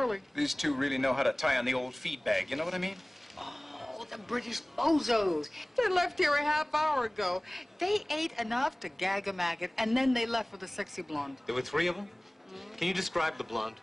early. These two really know how to tie on the old feed bag, you know what I mean? Oh, the British bozos. They left here a half hour ago. They ate enough to gag a maggot, and then they left with a sexy blonde. There were three of them? Hmm. Can you describe the blonde?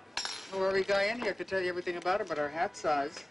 Well, every guy in here could tell you everything about her but her hat size.